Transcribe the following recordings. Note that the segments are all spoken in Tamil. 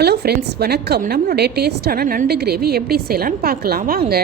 ஹலோ ஃப்ரெண்ட்ஸ் வணக்கம். நம்மளுடைய டேஸ்ட்டான நண்டு கிரேவி எப்படி செய்யலான்னு பார்க்கலாம். வாங்க.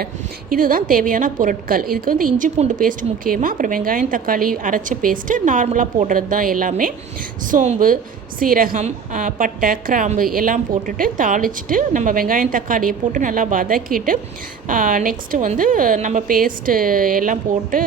இதுதான் தேவையான பொருட்கள். இதுக்கு வந்து இஞ்சி பூண்டு பேஸ்ட் முக்கியமாக அப்புறம் வெங்காயம் தக்காளி அரைச்ச பேஸ்ட்டு நார்மலாக போடுறது தான் எல்லாமே. சோம்பு சீரகம் பட்டை கிராம்பு எல்லாம் போட்டுட்டு தாளிச்சிட்டு நம்ம வெங்காயம் தக்காளியை போட்டு நல்லா வதக்கிட்டு நெக்ஸ்ட்டு வந்து நம்ம பேஸ்ட்டு எல்லாம் போட்டு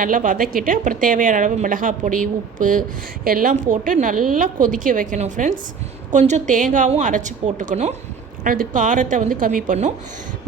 நல்லா வதக்கிட்டு அப்புறம் தேவையான அளவு மிளகாய் பொடி உப்பு எல்லாம் போட்டு நல்லா கொதிக்க வைக்கணும் ஃப்ரெண்ட்ஸ் கொஞ்சம் தேங்காவும் அரைச்சி போட்டுக்கணும். அது காரத்தை வந்து கம்மி பண்ணும்.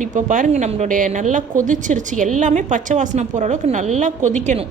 இப்போ பாருங்கள் நம்மளுடைய நல்லா கொதிச்சிருச்சு. எல்லாமே பச்சை வாசனை போகிற அளவுக்கு நல்லா கொதிக்கணும்.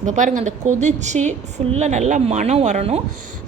இப்போ பாருங்கள் அந்த கொதிச்சு ஃபுல்லாக நல்லா மனம் வரணும்.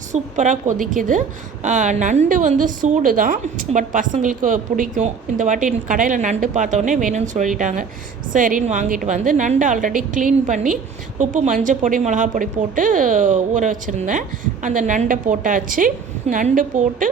சூப்பராக கொதிக்குது. நண்டு வந்து சூடு தான் பட் பசங்களுக்கு பிடிக்கும். இந்த வாட்டி கடையில் நண்டு பார்த்தோன்னே வேணும்னு சொல்லிட்டாங்க. சரின்னு வாங்கிட்டு வந்து நண்டு ஆல்ரெடி க்ளீன் பண்ணி உப்பு மஞ்சள் பொடி மிளகா பொடி போட்டு ஊற வச்சுருந்தேன். அந்த நண்டை போட்டாச்சு. நண்டு போட்டு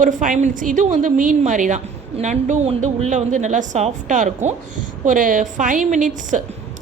ஒரு ஃபைவ் மினிட்ஸ் இதுவும் வந்து மீன் மாதிரி தான் நண்டும் வந்து உள்ளே வந்து நல்லா சாஃப்டாக இருக்கும். ஒரு ஃபைவ் மினிட்ஸ்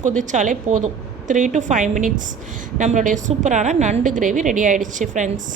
கொதிச்சாலே போதும். த்ரீ டு ஃபைவ் மினிட்ஸ் நம்மளுடைய சூப்பரான நண்டு கிரேவி ரெடி ஆகிடுச்சு ஃப்ரெண்ட்ஸ்